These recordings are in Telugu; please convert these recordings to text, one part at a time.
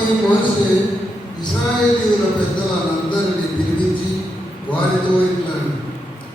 కాబట్టి మోసే ఇస్రాయేలీల పెద్దలందరినీ పిలిపించి వారితో ఇట్లా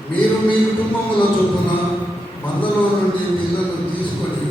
మీరు మీ కుటుంబంలో చొప్పున మందలో నుండి పిల్లలు తీసుకొని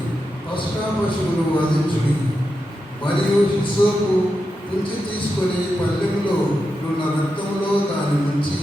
పశుకా పశువును వధించుడి. మరియు హిస్సోపు ఉంచి తీసుకొని పల్లెములో ఉన్న రక్తంలో దాని నుంచి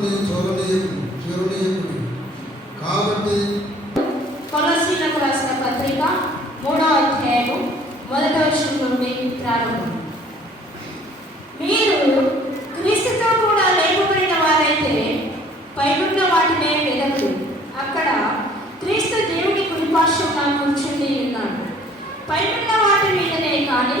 పైనున్న వాటి మీదనే కానీ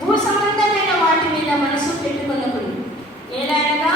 భూ సంబంధమైన వాటి మీద మనసు పెట్టుకున్నప్పుడు ఏలైనగా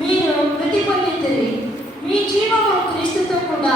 మీరు మృతి పొందిందిరి మీ జీవము క్రీస్తుతో కూడా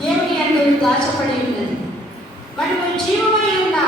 దేవుని అందరూ దాచబడి ఉన్నది. మనము జీవమై ఉన్న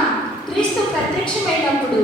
క్రీస్తు ప్రత్యక్షమైనప్పుడు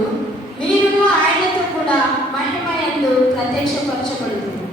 మీరు ఆయనతో కూడా మహిమయందు ప్రత్యక్షపరచబడుతుంది.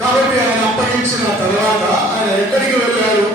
కాబట్టి ఆయన అప్పగించిన తర్వాత ఆయన ఎక్కడికి వెళ్ళారు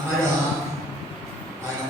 అనగా ఆయన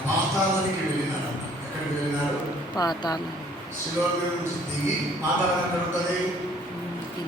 పాతాళానికి వెళ్ళినాడు ఎక్కడికి వెళ్ళినాడు పాతాళం. శిలోర్ నుంచి దిగి పాతాళం ఎక్కడ ఉంటుంది?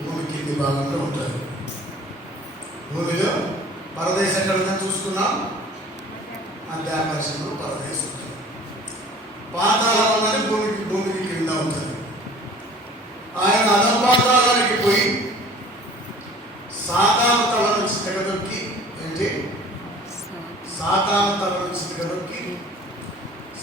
భూమి కింది భాగంలో ఉంటుంది. భూమిలో పరదేశం ఎక్కడ చూసుకున్నాం? ఆకాశంలో పరదేశం ఉంటుంది. పాతాళం అన్నది భూమికి భూమికి కింద ఉంటుంది. ఆయన అధపాతాళానికి పోయి సాతాను తల నుంచి తెగదొక్కి ఏంటి? సాతాను తల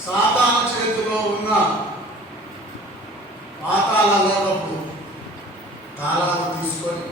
సాతాన చేతిలో ఉన్న పాతాళ లోకపు తాళాలు తీసుకొని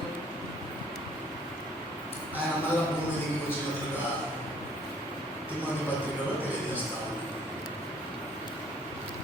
ఆయన మళ్ళా భూమి దిగి వచ్చినట్లుగా తిమ్మతి పత్రికలో తెలియజేస్తా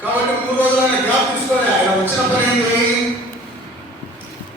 కాబట్టి మూడు రోజులు ఆయన గ్యాప్ తీసుకొని ఆయన వచ్చిన పని ఏంటి?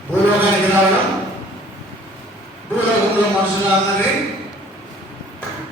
భూలోకానికి రావడం భూలోకంలో మనుషులందరినీ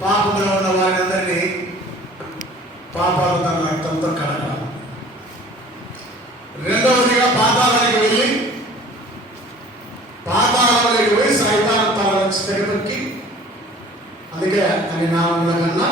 పాపంలో ఉన్న వారిని అందరినీ పాపాలు తన రక్తంతో కడగడం రెండవదిగా పాతాళానికి వెళ్ళి పాతాళానికి పోయి సైతాన్ తల నుంచి తెగదొక్కి అందుకే అని నామముల కన్నా.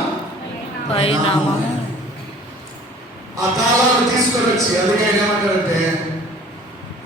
ఆ తాళాలు తీసుకొని వచ్చి అందుకే ఏమంటారంటే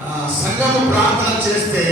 ఆ, సంఘము ప్రార్థన చేస్తే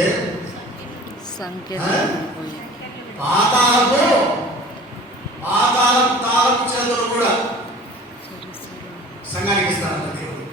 పాతాలకు పాతాలకు తాళపు చేతులు కూడా సరే సరే సంఘానికి దేవుడు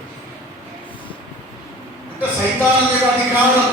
అంటే సైతాన్ మీద అధికారం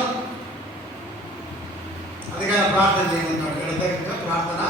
అందుకని ప్రార్థన చేయమన్నాడు ఎడతెగక ప్రార్థన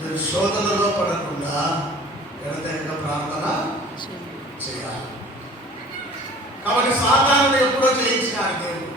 మీరు శోధనలో పడకుండా ఎడతెగక ప్రార్థన చేయాలి. కాబట్టి సాధారణ ఎప్పుడో చేయించినారు దేవుడు.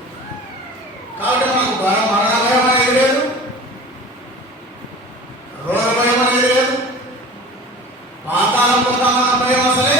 కాబట్టి మనకు బల మరణ భయం అనేది లేదు. రోగ భయం అనేది లేదు. పాతాళం పోతామన్న భయం అసలే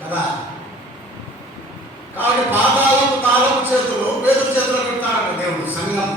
కదా కాబట్టి పాతాళపు తాళపు చేతులు పేదల చేతులు పెడతారంట దేవుడు సంఘం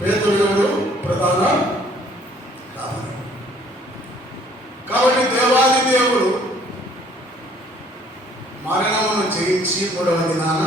పేదలు ప్రధాన కాబట్టి దేవాది దేవుడు మరణమును జయించి మూడవ దినాన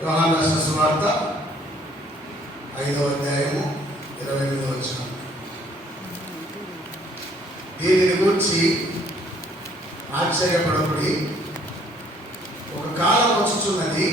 యోహాన రాసిన సువార్త ఐదవ అధ్యాయము ఇరవై ఎనిమిదవ వచ్చిన దీనిని గురించి ఆశ్చర్యపడబడి ఒక కాలం వస్తున్నది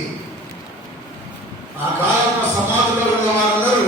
ఆ కాలంలో సమాధిలో ఉన్న వారందరూ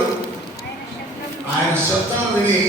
ఆయన శబ్దం విని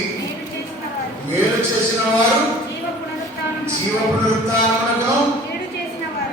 మేలు చేసిన వారు జీవ పునరుత్థానమునకు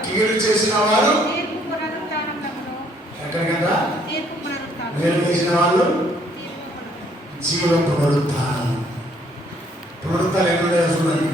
కీడు చేసిన వారు ఎక్కడికంట మేలు చేసిన వాళ్ళు జీవ పునరుత్నం పునరుత్నాలు ఎక్కడ చూడండి.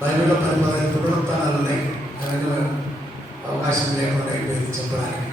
బైబిల్లో పది పదహైదు పునరుత్నాలు ఉన్నాయి. అవన్నీ అవకాశం లేకుండా అయిపోయింది చెప్పడానికి.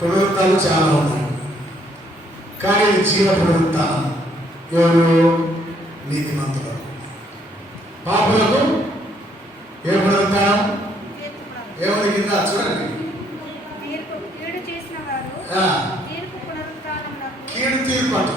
పునరుత్నాలు చాలా ఉన్నాయి. కానీ జీవ పునరుత్నం ఎవరు? నీతిమంతులు. పాపులకు ఏ పునరుత్నం ఏమని కింద చూడండి. కీడు తీర్పు అంట.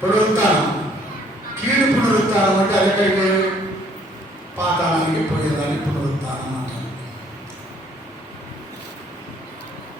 పునరుత్నం కీడు పునరుత్నం అంటే అది పాతాళానికి పోయేదాన్ని పునరుత్నం అంటారు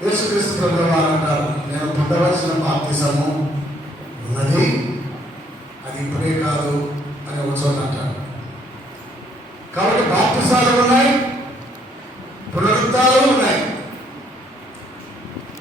యేసుక్రీస్తు ప్రభు వారు అంటారు నేను పుట్టవలసిన బాప్తిసము ఉన్నది అది ఇప్పుడే కాదు అని ఒక చోట అంటారు. కాబట్టి బాప్తిసాలు ఉన్నాయి పునరుద్ధాలు ఉన్నాయి.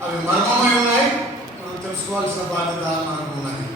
అవి మర్మమై ఉన్నాయి మనం తెలుసుకోవాల్సిన బాధ్యత మనకు ఉన్నది.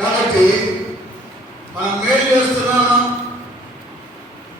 కాబట్టి మనం మేలు చేస్తున్నామా?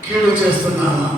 కీడు చేస్తున్నామా?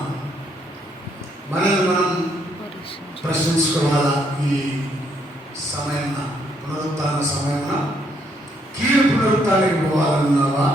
మనల్ని మనం తెలుసుకోవాల ఈ సమయమున పునరుత్న సమయమున? కీడు పునరుత్నానికి పోవాలన్నావా?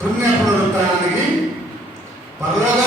పుణ్య పునరుత్నానికి పరలోకానికి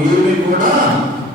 ఏమి కూడా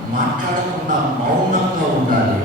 మాట్లాడకుండా మౌనంగా ఉండాలి.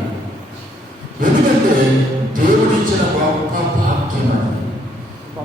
ఎందుకంటే దేవుడిచ్చిన గొప్ప భాగ్యం అది.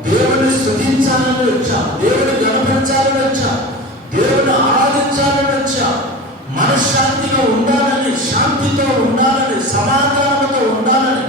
దేవుని స్థుతించాలని వచ్చా. దేవుని గణపరచాలని వచ్చా. దేవుని ఆరాధించాలని వచ్చా. మనశ్శాంతిగా ఉండాలని శాంతితో ఉండాలని సమాధానంతో ఉండాలని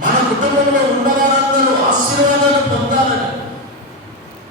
మన కుటుంబంలో ఉన్న ఆశీర్వాదాలు పొందాలని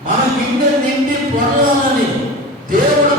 మన గిన్నె నిండి పొందాలని దేవుడు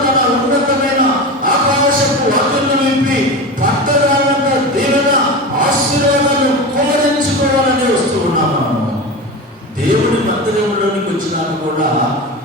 మందిరంలోనికి కూడా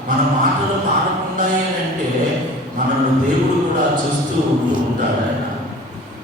మన మాటలు మారకున్నాయి అంటే మనల్ని దేవుడు కూడా చూస్తూ ఉంటూ ఉంటాడు ఆయన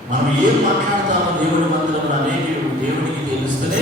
మనం ఏం మాట్లాడతామో దేవుడి మందిరంలో అనేవి దేవుడికి తెలుస్తూనే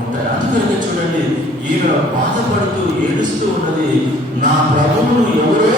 ఉంటాయి. అందుకని చూడండి ఈమె బాధపడుతూ ఏడుస్తూ ఉన్నది నా ప్రభువును ఎవరో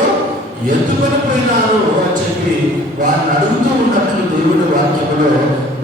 ఎత్తుకొని పోయినారు అని చెప్పి వారిని అడుగుతూ ఉన్నట్లు దేవుడి వాక్యంలో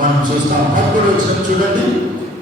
మనం చూస్తాం. పక్కడు వచ్చిన చూడండి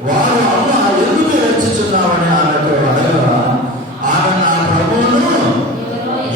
వారు అమ్మ ఎందుకు రక్షిస్తున్నామని ఆమెతో అడగగా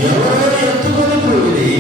ఎవరో ఎత్తుకొని పోయి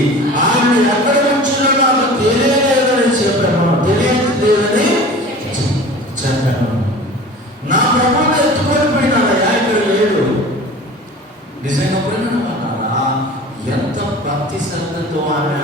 ఆయన ఎక్కడ ఉంచినా నాకు తెలియలేదని చెప్పాను. తెలియలేదని చెప్పాను. నా ప్రభువును ఎత్తుకొని పోయినాడయ్యా ఇక్కడ లేడు నిజంగా పోయినాడు ఎంత భక్తి శ్రద్ధతో ఆమె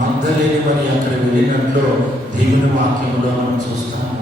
మందలేని మరి అక్కడ వెళ్ళినట్లు దేవుని వాక్యంలో మనం చూస్తాము.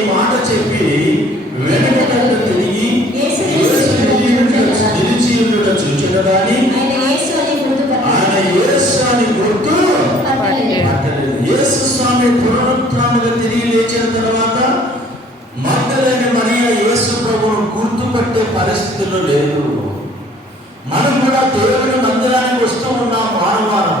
దేవుని మందిరానికి వస్తూ ఉన్నాం వారం వారం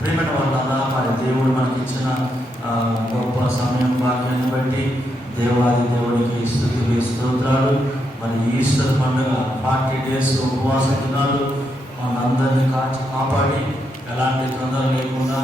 ప్రేమను వల్ల మరి దేవుడు మనకి ఇచ్చిన గొప్ప సమయం భాగ్యాన్ని బట్టి దేవాది దేవుడికి స్థుతి స్తోత్రాలు. మరి ఈస్టర్ పండుగ ఫార్టీ డేస్ ఉపవాస దినాలు మనందరినీ కాచి కాపాడి ఎలాంటి తొందర లేకుండా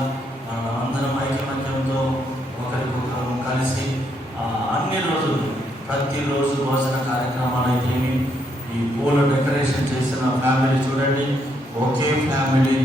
ఆ, డెకరేషన్ చేసిన ఫ్యామిలీ చూడండి. ఒకే ఫ్యామిలీ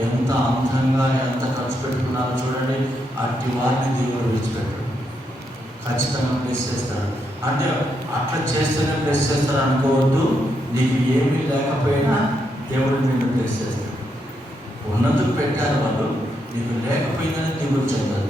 ఎంత అందంగా ఎంత ఖర్చు పెట్టుకున్నారో చూడండి. అట్టి వారిని దేవుడు విడిచిపెట్టాడు. ఖచ్చితంగా బ్లెస్ చేస్తాడు. అంటే అట్లా చేస్తేనే బ్లెస్ చేస్తారు అనుకోవద్దు. నీకు ఏమీ లేకపోయినా దేవుడు నిన్ను బ్లెస్ చేస్తాడు. ఉన్నందుకు పెట్టారు వాళ్ళు. నీకు లేకపోయిందని దేవుడు చెందదు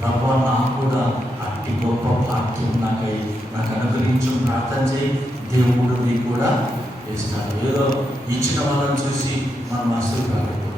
ప్రభు నాకు కూడా అట్టి గొప్ప ప్రాప్తి నాకై నాకు అనుగ్రహించు ప్రార్థన చేయి. దేవుడు మీకు కూడా ఇస్తాడు ఏదో ఇచ్చిన వాళ్ళని చూసి మనం అసలు కాకూడదు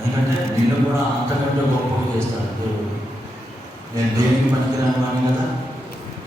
ఎందుకంటే నిన్ను కూడా అంతకంటే గొప్పగా చేస్తాడు దేవుడు. నేను దేనికి పనికిరాను కదా?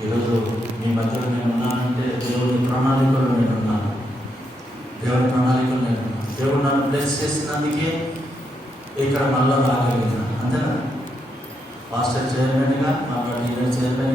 ఈరోజు మీ మధ్యలో నేను ఉన్నానంటే దేవుని ప్రణాళికలో నేను ఉన్నాను. దేవుని ప్రణాళికలో నేను ఉన్నాను. దేవుడు నన్ను బ్లెస్ చేసినందుకే ఇక్కడ మళ్ళా రాగలిగిన. అంతేనా? పాస్టర్ చైర్మన్గా మా చైర్మన్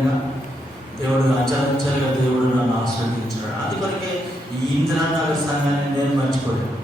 ఈ ఇంద్రనగర్ సంఘాన్ని నేను మర్చిపోయాను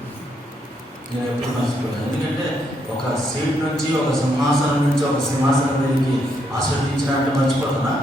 నేను ఎప్పుడు మర్చిపోయాను ఎందుకంటే ఒక సీట్ నుంచి ఒక సింహాసనం నుంచి ఒక సింహాసనం మీదకి ఆస్వాదించినట్టు మర్చిపోతానా?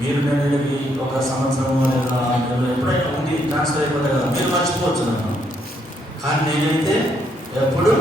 మీరు నేను ఒక సంవత్సరం లేదా నెలలో ఎప్పుడైనా ఉంది ట్రాన్స్ఫర్ అయిపోతాయి కదా మీరు మర్చిపోవచ్చు నన్ను. కానీ నేనైతే ఎప్పుడు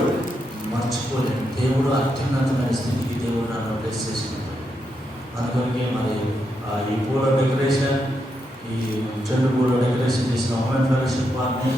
మర్చిపోలేను. దేవుడు అత్యున్నతమైన స్థితికి దేవుడు నన్ను బ్లెస్ చేసుకుంటాడు అందుకని మరి ఈ పూల డెకరేషన్ ఈ జన్ను కూడా డెకరేషన్ చేసిన ఉమెన్ ఫెలోషిప్ వారిని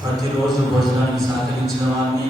ప్రతిరోజు భోజనానికి సహకరించిన వారిని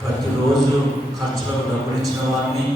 ప్రతిరోజు ఖర్చులకు డబ్బులు ఇచ్చిన వారిని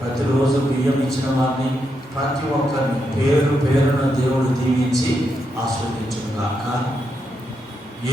ప్రతిరోజు బియ్యం ఇచ్చిన వారిని ప్రతి ఒక్కరిని పేరు పేరున దేవుడు దీవించి ఆస్వాదించును కాక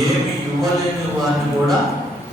ఏమి ఇవ్వలేని వారిని కూడా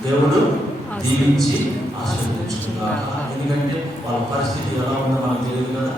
దేవుడు దీవించి ఆశీర్వదించును కాక ఎందుకంటే వాళ్ళ పరిస్థితి ఎలా ఉందో మనకు తెలియదు కదా.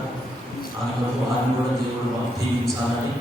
అందుకని వారిని కూడా దేవుడు మాకు దీవించాలని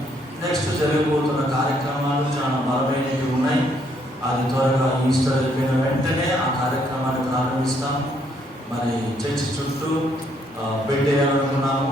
నెక్స్ట్ జరగబోతున్న కార్యక్రమాలు చాలా బలమైనవి ఉన్నాయి. అది త్వరగా ఈస్టర్ అయిపోయిన వెంటనే ఆ కార్యక్రమాన్ని ప్రారంభిస్తాము. మరి చర్చి చుట్టూ ఆ, పెట్టేయాలనుకున్నాము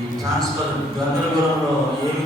ఈ ట్రాన్స్ఫర్ గందరగోళంలో ఏమి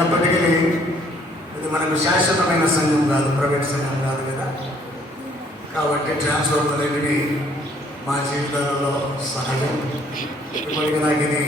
అయినప్పటికీ ఇది మనకు శాశ్వతమైన సంఘం కాదు ప్రైవేట్ సంఘం కాదు కదా. కాబట్టి ట్రాన్స్ఫర్ అనేటివి మా జీవితాలలో సహజం. ఇప్పటికి నాకు ఇది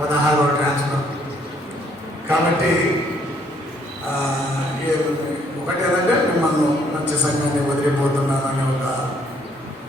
పదహారవ ట్రాన్స్ఫర్. కాబట్టి ఒకటి ఏంటంటే మిమ్మల్ని మంచి సంఘాన్ని వదిలిపోతున్నామనే ఒక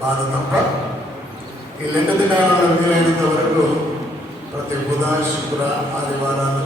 బాధ తప్ప ఈ లెక్క దినాలలో వీలైనంత వరకు ప్రతి బుధ శుక్ర ఆదివారాలు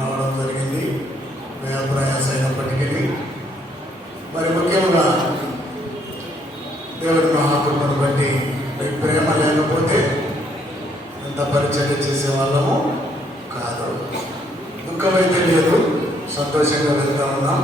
రావడం జరిగింది. ప్రయాస అయినప్పటికీ మరి ముఖ్యంగా దేవుడి మహాకృపను బట్టి మీ ప్రేమ లేకపోతే ఎంత పరిచర్య చేసే వాళ్ళము కాదు. దుఃఖమైతే లేదు సంతోషంగా వెళ్తూ ఉన్నాం.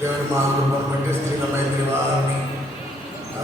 దేవుడి మహాకృపను బట్టి స్త్రీల మైత్రి వారిని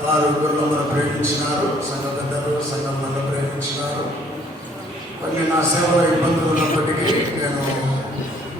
వారు ఊళ్ళో మనం ప్రేమించినారు సంఘ పెద్దలు సంఘం మనం ప్రేమించినారు. కొన్ని నా సేవలో ఇబ్బందులు ఉన్నప్పటికీ నేను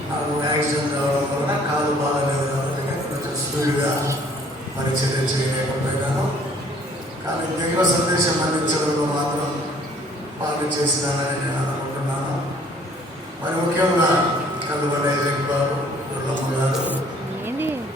నాకు యాక్సిడెంట్ కావడం వలన కాలు బాగాలేదు కాబట్టి నేను కొంచెం స్పీడ్గా పరిచర్య చేయలేకపోయినాను. కానీ దైవ సందేశం అందించడంలో మాత్రం పాలు చేసినానని నేను అనుకుంటున్నాను. మరి ముఖ్యంగా కలువల ఎజెక్ బాబు గుళ్ళమ్మ గారు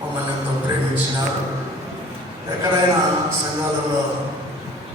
మమ్మల్ని ఎంతో ప్రేమించినారు. ఎక్కడైనా సంఘాలలో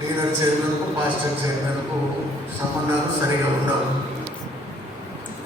లీడర్ చైర్మన్కు పాస్టర్ చైర్మన్కు సంబంధాలు సరిగా ఉండవు.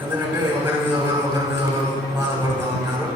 ఎందుకంటే ఒకరి మీద ఒకరు ఒకరి మీద ఒకరు బాధపడుతూ ఉన్నారు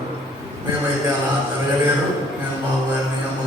మేమైతే అలా జరగలేదు నేను బాబు గారిని అమ్మ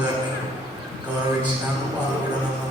గౌరవించినాను. వాళ్ళు కూడా నన్ను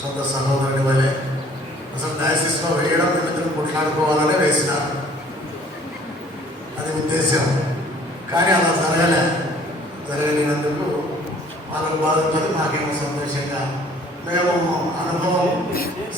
సొంత సహోదరుని వలె అసలు డయాసిస్లో వేయడం నిమిత్తం కొట్లాడుకోవాలనే వేసినారు. అది ఉద్దేశం కానీ అలా జరగలే. జరగలేనందుకు వాళ్ళకు బాధపడి మాకేమో సంతోషంగా మేము అనుభవం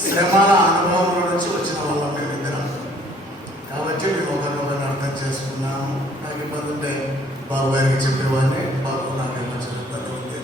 శ్రమల అనుభవం నుంచి వచ్చిన వాళ్ళం మేమిద్దరం కాబట్టి మేము ఒకరినొకరిని అర్థం చేసుకున్నాము. నాకు ఇబ్బంది ఉంటే బాబు గారికి చెప్పేవాడిని బాబు నాకు కొంచెం ఇబ్బంది ఉంది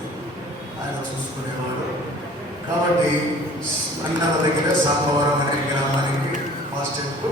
ఆయన చూసుకునేవాడు. కాబట్టి అన్నల దగ్గర సాంబవరం అనే గ్రామానికి మాస్టర్కు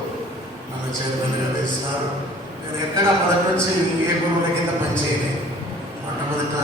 నన్ను చైర్మన్గా వేసినారు నేను ఎక్కడ మొదటి నుంచి ఏ గురువుల కింద పనిచేయలేదు మొట్టమొదట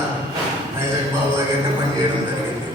ఐజక్ బాబు దగ్గర పనిచేయడం జరిగింది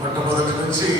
మొట్టమొదటి నుంచి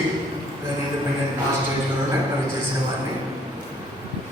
నేను ఇండిపెండెంట్ మాస్టర్లోనే పనిచేసేవాడిని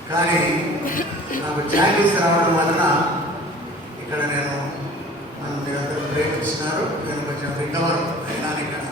కానీ నాకు జాండీస్ రావడం వలన ఇక్కడ నేను నన్ను మీరందరూ ఇస్తున్నారు నేను కొంచెం రికవర్ అయినాను ఇక్కడ.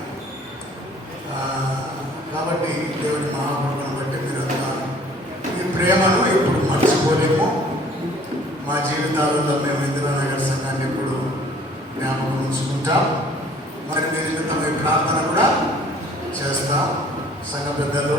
కాబట్టి దేవుడి మహాప్రభుని బట్టి మీరంతా ఈ ప్రేమను ఇప్పుడు మర్చిపోలేము. మా జీవితాలలో మేము ఇందిరానగర్ సంఘాన్ని ఎప్పుడు జ్ఞాపకం ఉంచుకుంటాం. మరి మీ నిమిత్తం ప్రార్థన కూడా చేస్తాం. సంఘ పెద్దలు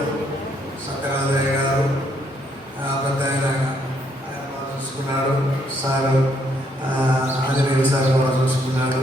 సత్యరాజయ్య గారు ఆ, పెద్ద ఆయన ఆయన బాగా చూసుకున్నాడు. సారు ఆంజనేయులు సార్ బాగా చూసుకున్నాడు.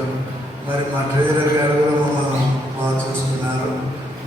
మరి మా ట్రెజరర్ గారు కూడా మమ్మల్ని బాగా చూసుకున్నారు.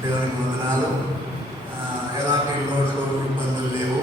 దేవునికి వందనాలు. ఎలాంటి లోటులు ఇబ్బందులు లేవు.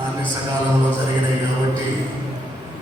అన్ని సకాలంలో జరిగినాయి కాబట్టి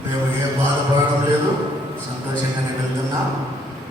మేము ఏ బాధపడడం లేదు. సంతోషంగానే వెళ్తున్నాం.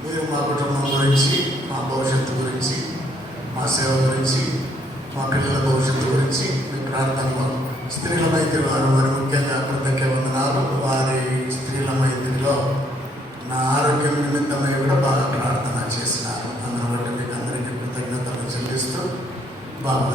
మీరు మా కుటుంబం గురించి మా భవిష్యత్తు గురించి మా సేవ గురించి మా పిల్లల భవిష్యత్తు గురించి మీ ప్రార్థనలో స్త్రీల మైత్రి వారు మరి ముఖ్యంగా కృతజ్ఞ వందనాలు. వారి స్త్రీల మైత్రిలో నా ఆరోగ్యం నిమిత్తమై కూడా బాగా ప్రార్థన చేసినారు. అందును మీకు అందరికీ కృతజ్ఞతలు చెల్లిస్తూ బాగా